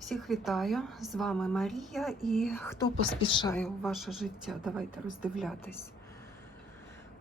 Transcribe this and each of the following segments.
Всіх вітаю! З вами Марія. І хто поспішає у ваше життя? Давайте роздивлятись,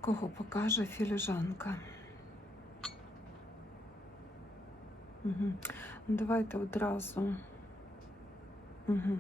кого покаже філіжанка. Угу. Давайте одразу. Угу.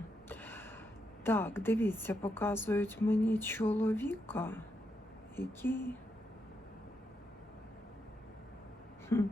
Так, дивіться, показують мені чоловіка, який. Хм.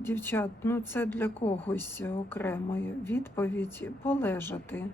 Дівчат, ну це для когось окремої відповідь. Полежати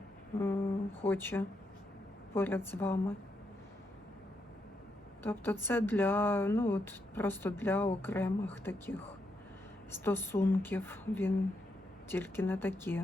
хоче поряд з вами. Тобто це для, ну от просто для окремих таких стосунків. Він тільки не такі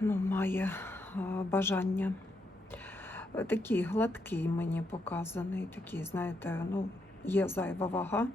ну, має бажання. Такий гладкий мені показаний, такий, знаєте, ну, є зайва вага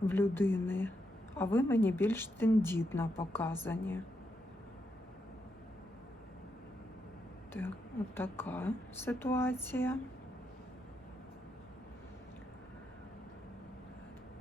в людини, а ви мені більш тендітно показані. Так, от така ситуація.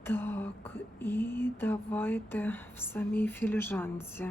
Так, і давайте в самій філіжанці.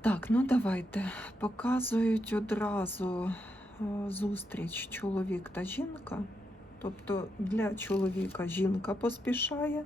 Так, ну давайте. Показують одразу зустріч чоловік та жінка. Тобто для чоловіка жінка поспішає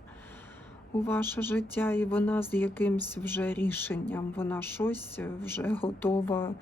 у ваше життя, і вона з якимсь вже рішенням, вона щось вже готова.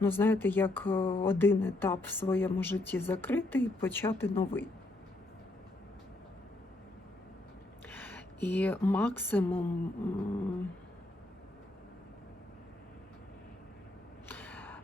Ну, знаєте, як е, один етап в своєму житті закрити і почати новий. І максимум. м, Е,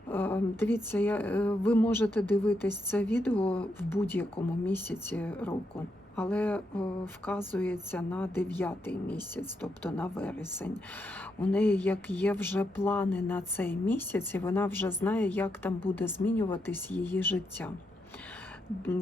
Дивіться, я, е, ви можете дивитись це відео в будь-якому місяці року, але е, вказується на дев'ятий місяць, тобто на вересень. У неї як є вже плани на цей місяць, і вона вже знає, як там буде змінюватись її життя.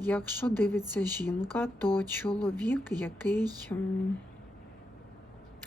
Якщо дивиться жінка, то чоловік, який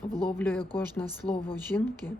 вловлює кожне слово жінки,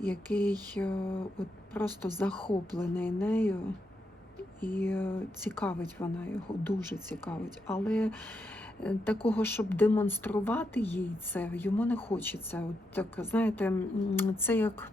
який е, от просто захоплений нею, і е, цікавить вона його, дуже цікавить. Але е, такого, щоб демонструвати їй це, йому не хочеться. От так, знаєте, це як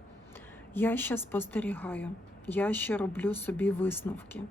я ще спостерігаю, я ще роблю собі висновки.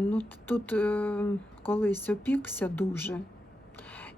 Ну, тут колись опікся дуже.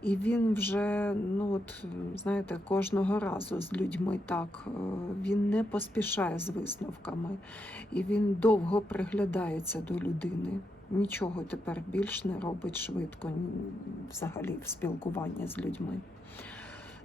І він вже, ну от знаєте, кожного разу з людьми так. е, Він не поспішає з висновками, і він довго приглядається до людини. Нічого тепер більш не робить швидко, взагалі в спілкуванні з людьми.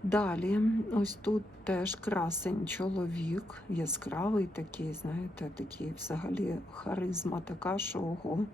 Далі, ось тут теж красень чоловік, яскравий такий, знаєте, такий взагалі харизма така, що ого.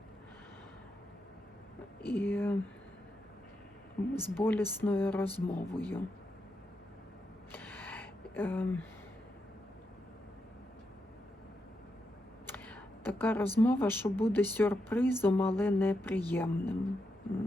І з болісною розмовою. Ем, Така розмова, що буде сюрпризом, але неприємним.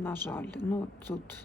На жаль, ну тут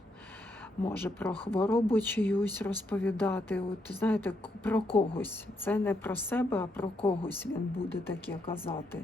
може про хворобу чиюсь розповідати. От знаєте, про когось. Це не про себе, а про когось він буде таке казати.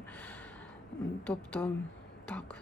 Тобто, так.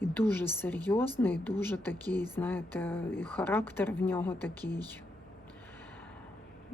І дуже серйозний, дуже такий, знаєте, і характер в нього такий.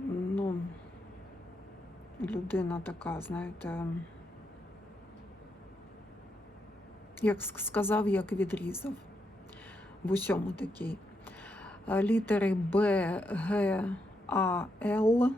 Ну, людина така, знаєте, як сказав, як відрізав. В усьому такий. Літери Б, Г, А, Л.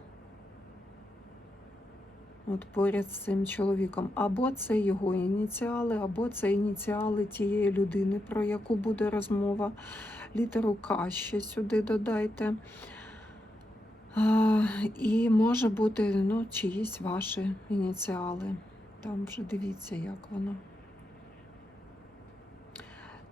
От поряд з цим чоловіком. Або це його ініціали, або це ініціали тієї людини, про яку буде розмова. Літеру К ще сюди додайте. А, і може бути ну, чиїсь ваші ініціали. Там вже дивіться, як воно.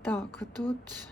Так, тут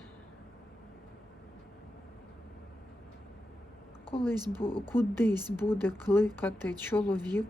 колись кудись буде кликати чоловік.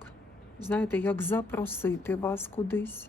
Знаєте, як запросити вас кудись.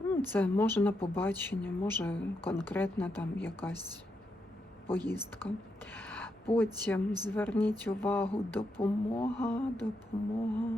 Ну, це може на побачення, може конкретна там якась поїздка. Потім зверніть увагу, допомога, допомога.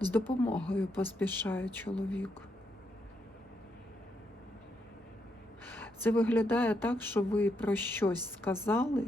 З допомогою поспішає чоловік. Це виглядає так, що ви про щось сказали,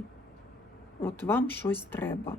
от вам щось треба.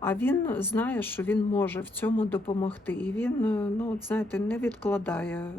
А він знає, що він може в цьому допомогти. І він, е, ну, знаєте, не відкладає е,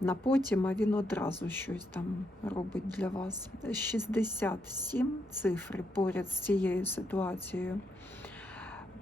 на потім, а він одразу щось там робить для вас. 67 цифри поряд з цією ситуацією.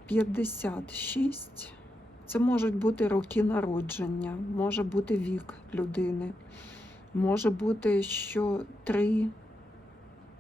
56 це можуть бути роки народження, може бути вік людини. Може бути, що три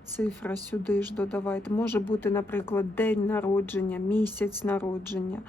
цифра сюди ж додавайте. Може бути, наприклад, день народження, місяць народження.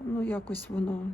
Ну, якось воно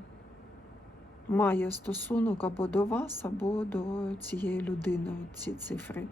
має стосунок або до вас, або до цієї людини, ці цифри.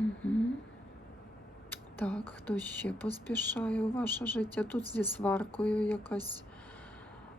Угу. Так, хто ще поспішає у ваше життя? Тут зі сваркою якась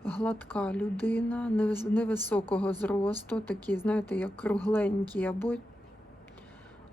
гладка людина, невис- невисокого зросту, такий, знаєте, як кругленький, або,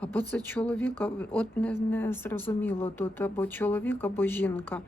або це чоловік, от не, не зрозуміло тут, або чоловік, або жінка.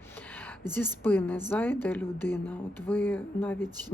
Зі спини зайде людина, от ви навіть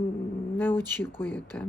не очікуєте.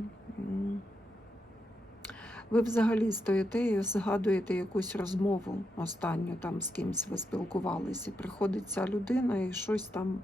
Ви взагалі стоїте і згадуєте якусь розмову останню, там з кимсь ви спілкувалися. Приходить ця людина і щось там.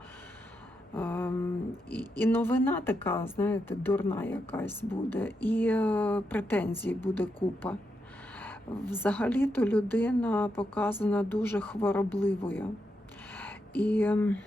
Ем, і, і новина така, знаєте, дурна якась буде, і е, претензій буде купа. Взагалі-то людина показана дуже хворобливою. І ем,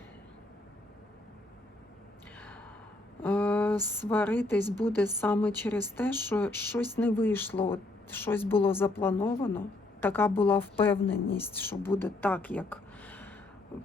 е, сваритись буде саме через те, що щось не вийшло, щось було заплановано. Така була впевненість, що буде так, як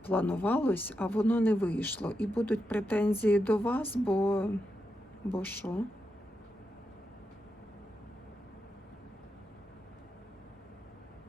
планувалось, а воно не вийшло. І будуть претензії до вас, бо, бо що?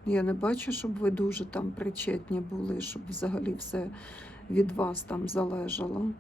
Я не бачу, щоб ви дуже там причетні були, щоб взагалі все від вас там залежало.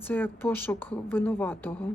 Це як пошук винуватого.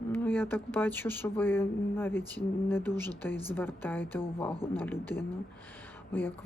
Ну, я так бачу, що ви навіть не дуже та й звертаєте увагу на людину. Ви як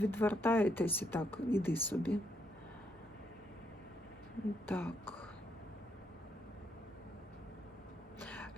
відвертаєтесь і так, іди собі. Так.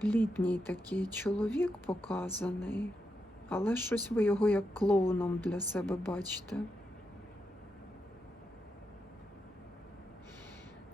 Літній такий чоловік показаний, але щось ви його як клоуном для себе бачите.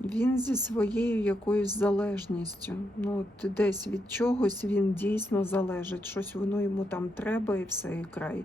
Він зі своєю якоюсь залежністю. Ну, от десь від чогось він дійсно залежить. Щось воно йому там треба і все, і край.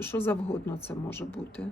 Що завгодно це може бути.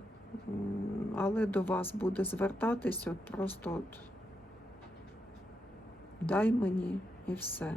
Але до вас буде звертатись, от просто от дай мені і все.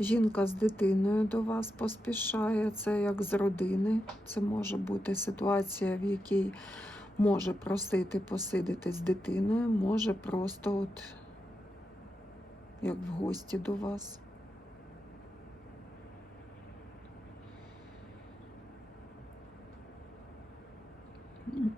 Жінка з дитиною до вас поспішає, це як з родини. Це може бути ситуація, в якій може просити посидити з дитиною, може просто от як в гості до вас.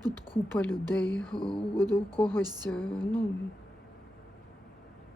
Тут купа людей, у, у когось, е, ну,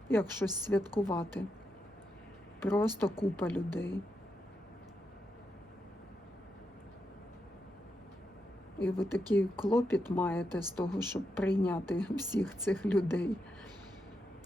як щось святкувати. Просто купа людей. І ви такий клопіт маєте з того, щоб прийняти всіх цих людей.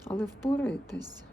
Але впораєтесь.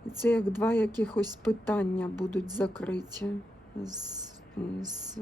І це як два якихось питання будуть закриті з, з е,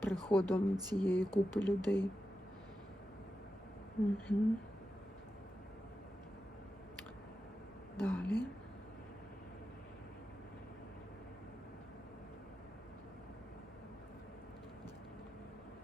приходом цієї купи людей. Угу. Далі.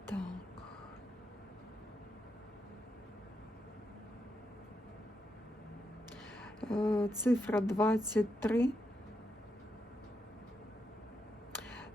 Так. Е, Цифра 23.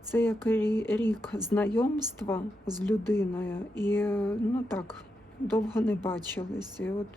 Це як рік знайомства з людиною, і ну так, довго не бачились. І от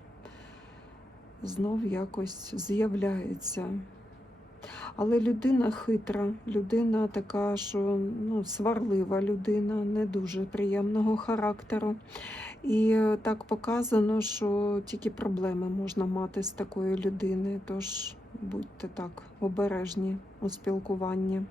знов якось з'являється Але людина хитра, людина така, що ну, сварлива людина, не дуже приємного характеру. І е, так показано, що тільки проблеми можна мати з такою людиною. Тож будьте так обережні у спілкуванні.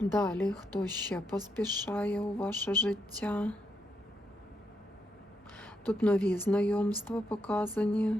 Далі, хто ще поспішає у ваше життя? Тут нові знайомства показані. Е,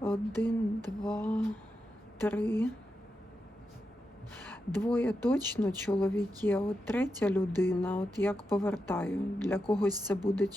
Один, два, три. Двоє точно чоловіки, а от третя людина, от як повертаю, для когось це буде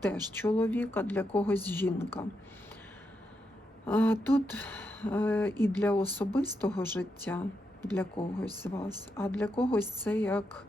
теж чоловік, а для когось жінка. А Тут е, і для особистого життя, для когось з вас, а для когось це як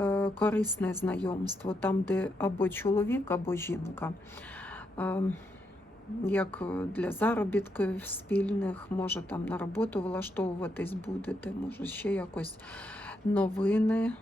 е, корисне знайомство, там, де або чоловік, або жінка. Е, Як для заробітків спільних, може там на роботу влаштовуватись будете, може ще якось новини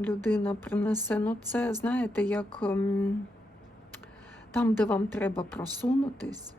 людина принесе. Ну, це, знаєте, як там, де вам треба просунутись,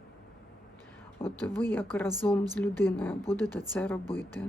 от ви як разом з людиною будете це робити.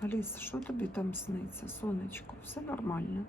Аліса, що тобі там сниться, сонечко? Все нормально.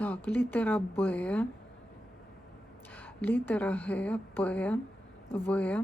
Так, літера Б, літера Г, П, В.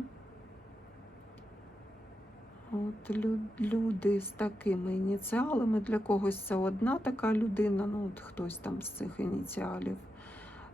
От люди з такими ініціалами. Для когось це одна така людина, ну от хтось там з цих ініціалів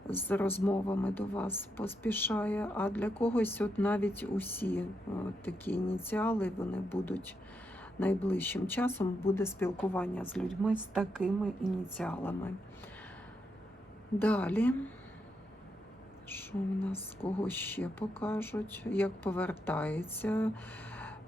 з розмовами до вас поспішає, а для когось от навіть усі от такі ініціали вони будуть найближчим часом буде спілкування з людьми з такими ініціалами. Далі, що у нас кого ще покажуть? Як повертається,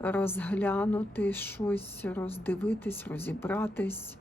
розглянути щось, роздивитись, розібратись,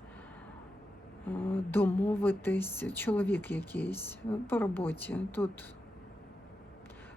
е, домовитись. Чоловік якийсь е, по роботі. Тут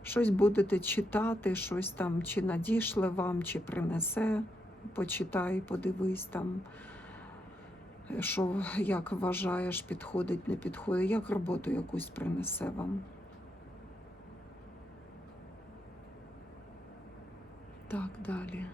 щось будете читати, щось там чи надішле вам, чи принесе. Почитай, подивись там що як вважаєш, підходить, не підходить, як роботу якусь принесе вам. Так, далі.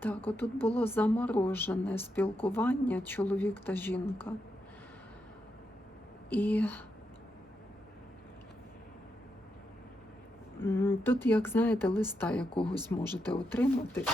Так, отут було заморожене спілкування чоловік та жінка. І тут, як знаєте, листа якогось можете отримати.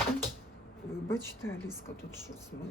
Вибачте, Аліска, тут щось ми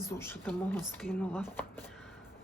зошита мого скинула.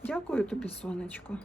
Дякую тобі, сонечко.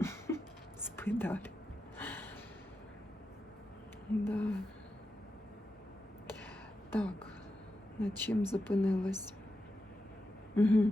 Спи далі. Да. Так, над чим зупинилась? Угу.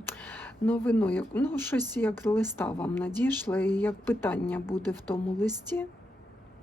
Новину, як, ну, щось як листа вам надійшла, і як питання буде в тому листі,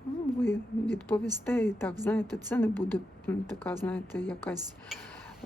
ну, ви відповісте і так, знаєте, це не буде така, знаєте, якась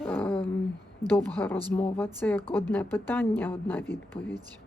ем, довга розмова. Це як одне питання, одна відповідь.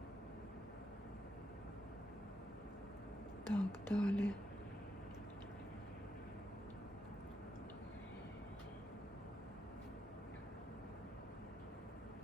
Так, далі.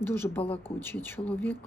Дуже балакучий чоловік.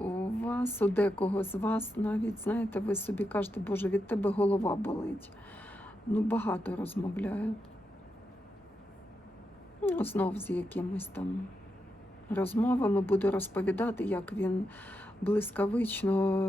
У вас, у декого з вас, навіть, знаєте, ви собі кажете, Боже, від тебе голова болить. Ну, багато розмовляє. Ну, знов з якимись там розмовами буде розповідати, як він блискавично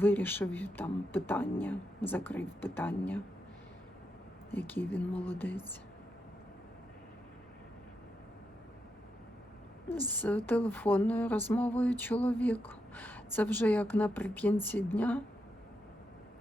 вирішив там питання, закрив питання, який він молодець. З телефонною розмовою чоловік. Це вже як наприкінці дня.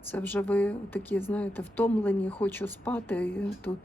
Це вже ви такі, знаєте, втомлені, хочу спати, і тут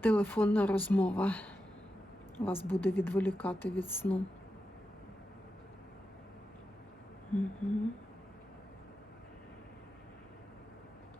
телефонна розмова вас буде відволікати від сну. Угу.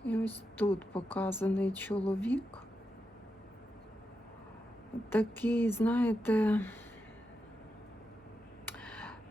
І ось тут показаний чоловік. Такий, знаєте,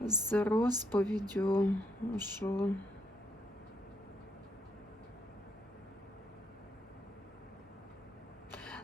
з розповіддю, що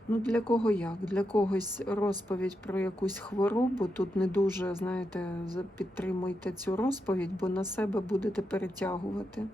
ну для кого як? Для когось розповідь про якусь хворобу. Тут не дуже, знаєте, підтримуйте цю розповідь, бо на себе будете перетягувати.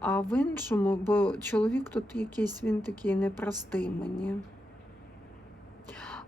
А в іншому, бо чоловік тут якийсь він такий непростий мені.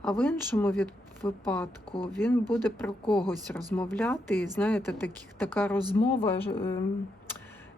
А в іншому від випадку він буде про когось розмовляти. І знаєте, такі, така розмова. ем,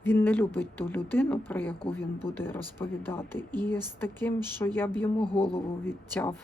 Він не любить ту людину, про яку він буде розповідати. І з таким, що я б йому голову відтяв.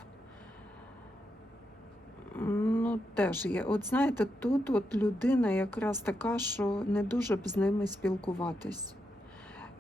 Ну, теж є. От знаєте, тут от людина якраз така, що не дуже б з ними спілкуватись.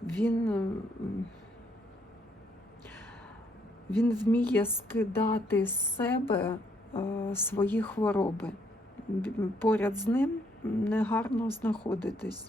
Він, він вміє скидати з себе свої хвороби. Поряд з ним негарно знаходитись.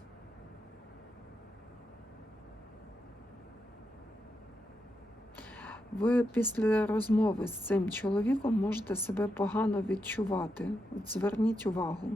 Ви після розмови з цим чоловіком можете себе погано відчувати. От зверніть увагу.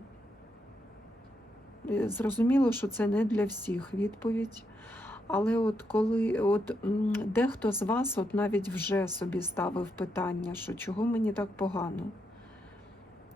Е, Зрозуміло, що це не для всіх відповідь. Але от коли от дехто з вас от навіть вже собі ставив питання, що чого мені так погано.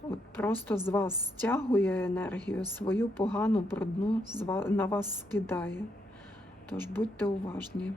От просто з вас стягує енергію, свою погану, брудну на вас скидає. Тож будьте уважні,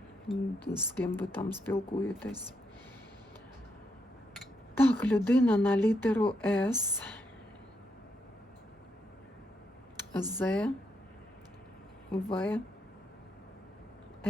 з ким ви там спілкуєтесь. Так, людина на літеру С, З, В,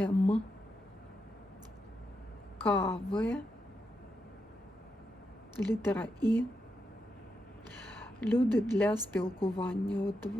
М, К, В, літера І. Люди для спілкування. От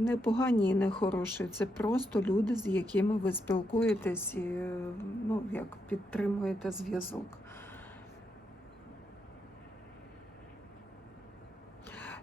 не погані і не хороші. Це просто люди, з якими ви спілкуєтесь і е, ну, як підтримуєте зв'язок.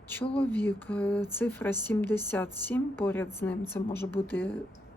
Чоловік, е, цифра 77, поряд з ним це може бути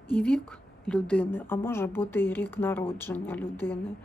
і вік людини, а може бути і рік народження людини.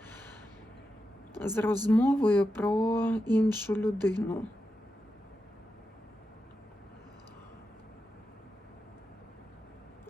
З розмовою про іншу людину.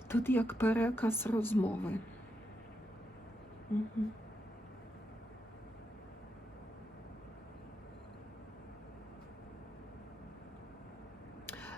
Тут як переказ розмови. Угу.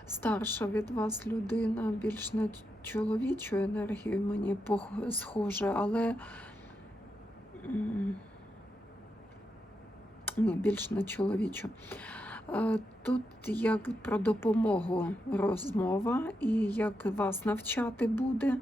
Старша від вас людина, більш на чоловічу енергію мені схоже, але ні, більш на чоловічу. Е, Тут як про допомогу розмова і як вас навчати буде.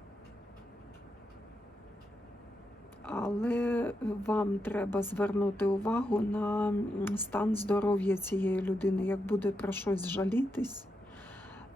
Але вам треба звернути увагу на стан здоров'я цієї людини. Як буде про щось жалітись,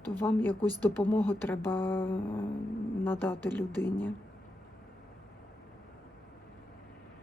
то вам якусь допомогу треба е, надати людині.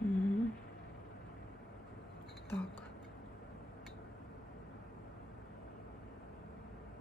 Мгм. Так.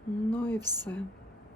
Ну і все.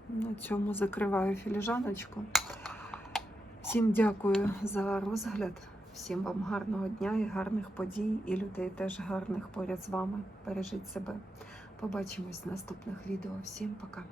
На цьому закриваю філіжаночку. Всім дякую за розгляд. Всім вам гарного дня і гарних подій, і людей теж гарних поряд з вами. Бережіть себе. Побачимось в наступних відео. Всім пока.